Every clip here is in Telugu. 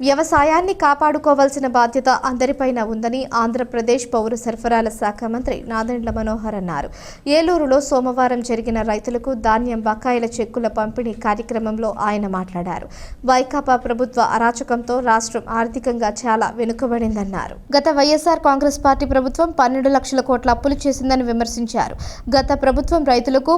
వ్యవసాయాన్ని కాపాడుకోవాల్సిన బాధ్యత అందరిపైన ఉందని ఆంధ్రప్రదేశ్ పౌర సరఫరాల శాఖ మంత్రి నాదెండ్ల మనోహర్ అన్నారు. ఏలూరులో సోమవారం జరిగిన రైతులకు ధాన్యం బకాయిల చెక్కుల పంపిణీ కార్యక్రమంలో ఆయన మాట్లాడారు. వైకాపా ప్రభుత్వ అరాచకంతో రాష్ట్రం ఆర్థికంగా చాలా వెనుకబడిందన్నారు. గత వైఎస్ఆర్ కాంగ్రెస్ పార్టీ ప్రభుత్వం పన్నెండు లక్షల కోట్ల అప్పులు చేసిందని విమర్శించారు. గత ప్రభుత్వం రైతులకు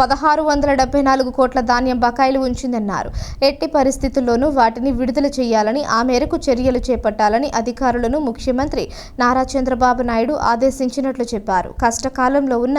పదహారు వందల డెబ్బై నాలుగు కోట్ల ధాన్యం బకాయిలు ఉంచిందన్నారు. ఎట్టి పరిస్థితుల్లోనూ వాటిని విడుదల చేయాలని ఆ మేరకు చర్యలు చేపట్టాలని అధికారులను ముఖ్యమంత్రి నారా చంద్రబాబు నాయుడు ఆదేశించినట్లు చెప్పారు. కష్టకాలంలో ఉన్న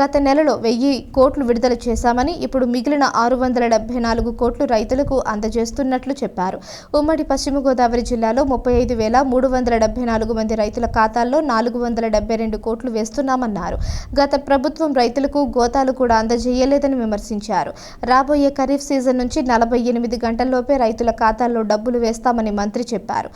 గత నెలలో వెయ్యి కోట్లు విడుదల చేశామని ఇప్పుడు మిగిలిన ఆరు వందల డెబ్బై నాలుగు కోట్లు రైతులకు అందజేస్తున్నట్లు చెప్పారు. ఉమ్మడి పశ్చిమ గోదావరి జిల్లాలో ముప్పై ఐదు వేల మూడు వందల డెబ్బై నాలుగు మంది రైతుల ఖాతాల్లో నాలుగు వందల డెబ్బై రెండు కోట్లు వేస్తున్నామన్నారు. గత ప్రభుత్వం రైతులకు గోతాలు కూడా అందజేయలేదని విమర్శించారు. రాబోయే ఖరీఫ్ సీజన్ నుంచి నలభై ఎనిమిది గంటల్లోపే రైతుల ఖాతాల్లో డబ్బులు వేస్తామని మంత్రి చెప్పారు.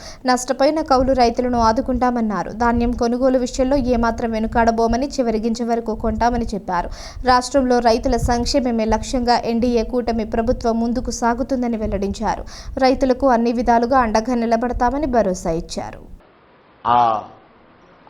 నష్టపోయిన కౌలు రైతులను ఆదుకుంటామన్నారు. ధాన్యం కొనుగోలు విషయంలో ఏమాత్రం వెనుకాడబోమని చివరి గింజ వరకు కొంటామని చెప్పారు. రాష్ట్రంలో రైతుల సంక్షేమమే లక్ష్యంగా ఎన్డీఏ కూటమి ప్రభుత్వం ముందుకు సాగుతుందని వెల్లడించారు. రైతులకు అన్ని విధాలుగా అండగా నిలబడతామని భరోసా ఇచ్చారు.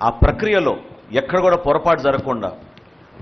ఆ ప్రక్రియలో ఎక్కడ కూడా పొరపాటు జరగకుండా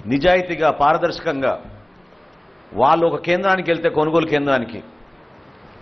నిజాయితీగా పారదర్శకంగా వాళ్ళు ఒక కేంద్రానికి వెళ్తే కొనుగోలు కేంద్రానికి.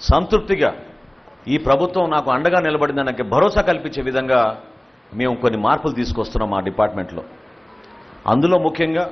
సంతృప్తిగా ఈ ప్రభుత్వం నాకు అండగా నిలబడిందన్న భరోసా కల్పించే విధంగా మేము కొన్ని మార్పులు తీసుకొస్తున్నాం మా డిపార్ట్మెంట్లో. అందులో ముఖ్యంగా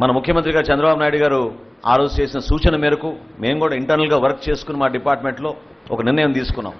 మన ముఖ్యమంత్రి గారు చంద్రబాబు నాయుడు గారు ఆ రోజు చేసిన సూచన మేరకు మేము కూడా ఇంటర్నల్గా వర్క్ చేసుకుని మా డిపార్ట్మెంట్లో ఒక నిర్ణయం తీసుకున్నాం.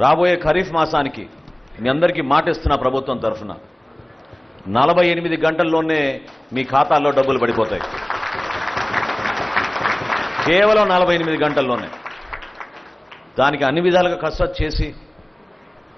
రాబోయే ఖరీఫ్ మాసానికి మీ అందరికీ మాటిస్తున్న ప్రభుత్వం తరఫున నలభై ఎనిమిది గంటల్లోనే మీ ఖాతాల్లో డబ్బులు పడిపోతాయి. కేవలం నలభై ఎనిమిది గంటల్లోనే. దానికి అన్ని విధాలుగా కసరత్ చేసి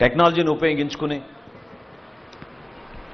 టెక్నాలజీని ఉపయోగించుకుని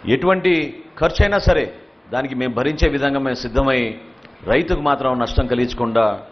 ఎటువంటి ఖర్చు అయినా సరే దానికి మేము భరించే విధంగా మేము సిద్ధమై రైతుకు మాత్రం నష్టం కలిగించకుండా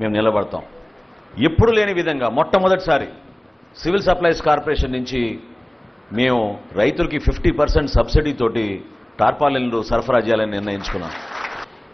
మేము నిలబడతాం. ఎప్పుడు లేని విధంగా మొట్టమొదటిసారి సివిల్ సప్లైస్ కార్పొరేషన్ నుంచి మేము రైతులకి ఫిఫ్టీ పర్సెంట్ సబ్సిడీతోటి టార్పాలిన్లు సరఫరా చేయాలని నిర్ణయించుకున్నాం.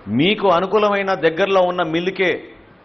మీకు అనుకూలమైన దగ్గరలో ఉన్న మిల్లుకే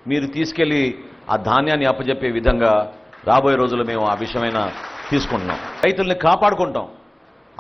మీరు తీసుకెళ్ళి ఆ ధాన్యాన్ని అప్పజెప్పే విధంగా రాబోయే రోజుల్లో మేము ఆ విషయమైన తీసుకుంటున్నాం. రైతుల్ని కాపాడుకుంటాం.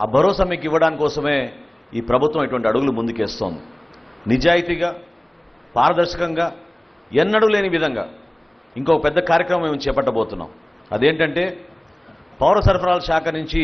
ఆ భరోసా మీకు ఇవ్వడానికి కోసమే ఈ ప్రభుత్వం ఇటువంటి అడుగులు ముందుకేస్తోంది. నిజాయితీగా పారదర్శకంగా ఎన్నడూ లేని విధంగా ఇంకో పెద్ద కార్యక్రమం మేము చేపట్టబోతున్నాం. అదేంటంటే పౌర సరఫరాల శాఖ నుంచి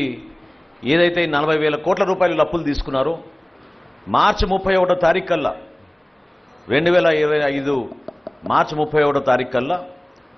ఏదైతే నలభై వేల కోట్ల రూపాయలు అప్పులు తీసుకున్నారో మార్చి ముప్పై ఒకటో తారీఖు కల్లా రెండు వేల ఇరవై ఐదు మార్చి ముప్పై ఒకటో తారీఖు కల్లా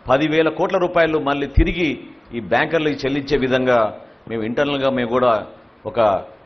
పదివేల కోట్ల రూపాయలు మళ్ళీ తిరిగి ఈ బ్యాంకర్లకు చెల్లించే విధంగా మేము ఇంటర్నల్గా మేము కూడా ఒక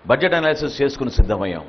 బడ్జెట్ అనాలిసిస్ చేసుకుని సిద్ధమయ్యాం.